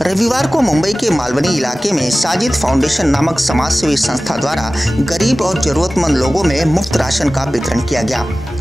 रविवार को मुंबई के मालवनी इलाके में साजिद फाउंडेशन नामक समाज सेवी संस्था द्वारा गरीब और जरूरतमंद लोगों में मुफ़्त राशन का वितरण किया गया।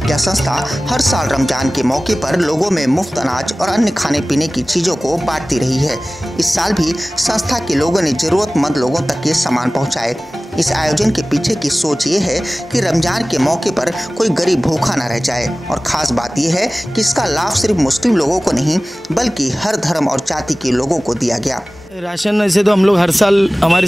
यह संस्था हर साल रमज़ान के मौके पर लोगों में मुफ़्त अनाज और अन्य खाने पीने की चीज़ों को बांटती रही है। इस साल भी संस्था के लोगों ने जरूरतमंद लोगों तक ये सामान पहुँचाए। इस आयोजन के पीछे की सोच ये है कि रमज़ान के मौके पर कोई गरीब भूखा न रह जाए। और खास बात यह है कि इसका लाभ सिर्फ़ मुस्लिम लोगों को नहीं, बल्कि हर धर्म और जाति के लोगों को दिया गया। राशन ऐसे तो हम लोग हर साल हमारी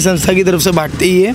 संस्था की तरफ़ से बांटते ही है।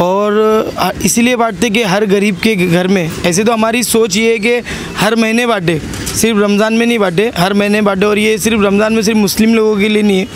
और इसीलिए बांटते कि हर गरीब के घर में, ऐसे तो हमारी सोच ये है कि हर महीने बांटे, सिर्फ़ रमज़ान में नहीं बांटे, हर महीने बांटे। और ये सिर्फ़ रमज़ान में सिर्फ़ मुस्लिम लोगों के लिए नहीं है।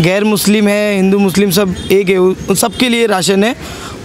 गैर मुस्लिम है, हिंदू, मुस्लिम सब एक है, उन सबके लिए राशन है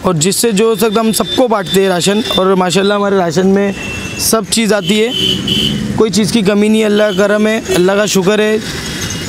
और जिससे जो हो सकता हम सबको बांटते हैं राशन और माशाल्लाह हमारे राशन में सब चीज़ आती है। कोई चीज़ की कमी नहीं, अल्लाह करम है, अल्लाह का शुक्र है।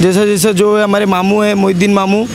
जैसा जैसा जो है हमारे मामू हैं, मोहिद्दीन मामू,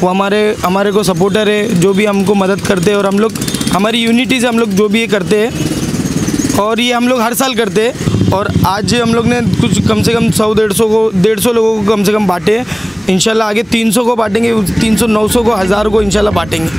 वो हमारे हमारे को सपोर्टर है, जो भी हमको मदद करते हैं और हम लोग, हमारी यूनिटी से हम लोग जो भी ये करते हैं और ये हम लोग हर साल करते हैं। और आज हम लोग ने कुछ कम से कम सौ, डेढ़ सौ को, डेढ़ सौ लोगों को कम से कम बांटे। इंशाल्लाह आगे तीन सौ को बांटेंगे, तीन सौ, नौ सौ को, हज़ार को इनशाला बांटेंगे।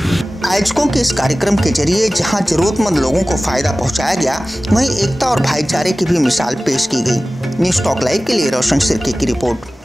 आयोजकों के इस कार्यक्रम के ज़रिए जहाँ जरूरतमंद लोगों को फ़ायदा पहुँचाया गया, वहीं एकता और भाईचारे की भी मिसाल पेश की गई। न्यूज़ टॉक लाइव के लिए रोशन सिरके की रिपोर्ट।